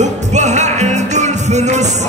وبها عنده الفلوس.